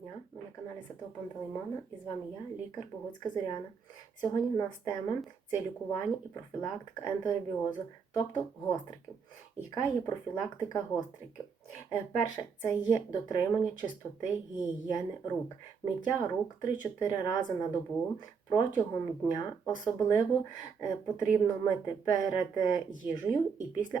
дня! Ми на каналі Святого Пантелеймона і з вами я, лікар Богоцька Зоряна. Сьогодні в нас тема це лікування і профілактика ентеробіозу, тобто гостриків. Яка є профілактика гостриків? Е, Перше, це є дотримання чистоти гігієни рук. Миття рук 3-4 рази на добу протягом дня. Особливо е, потрібно мити перед е, їжею і після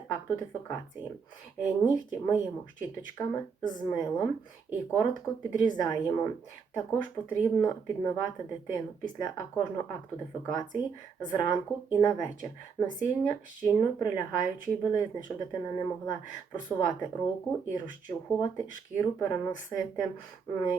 акту дефекації. Нігті миємо щіточками з милом і коротко підрізаємо. Також потрібно підмивати дитину після кожного акту дефекації зранку і на вечір. Носіння щільно прилягаючої білизни, щоб дитина не могла просувати руку і розчухувати шкіру, переносити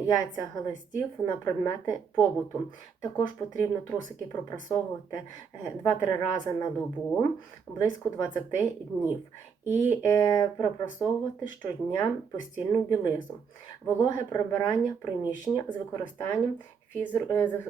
яйця глистів на предмети побуту. Також потрібно трусики пропрасовувати е, 2-3 рази на добу, близько 20 днів. І е, пропрасовувати щодня постільну білизну. Вологе прибирання приміщення з використанням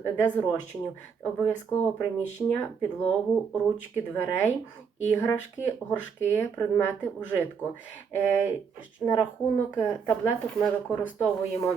е. Обов'язково приміщення, підлогу, ручки дверей, іграшки, горшки, предмети вжитку. На рахунок е, таблеток ми використовуємо.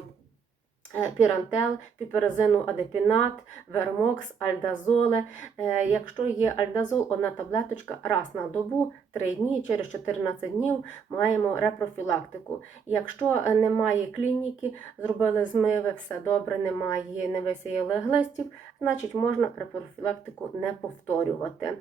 Е, Пірантел, піперозину адепінат, вермокс, альдазоле. Е, Якщо є альдазол, одна таблеточка раз на добу, 3 дні, через 14 днів маємо репрофілактику. Якщо е, немає клініки, зробили змиви, все добре, немає, не висіяли глистів, значить можна репрофілактику не повторювати.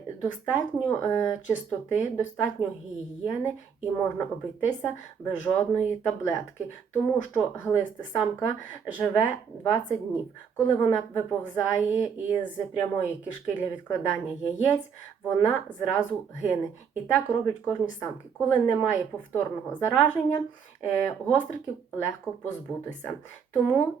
Достатньо чистоти, достатньо гігієни і можна обійтися без жодної таблетки, тому що глист самка живе 20 днів. Коли вона виповзає із прямої кишки для відкладання яєць, вона зразу гине. І так роблять кожні самки. Коли немає повторного зараження, е, гостриків легко позбутися. Тому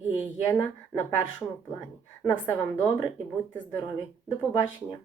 гігієна на першому плані. На все вам добре і будьте здорові. До побачення!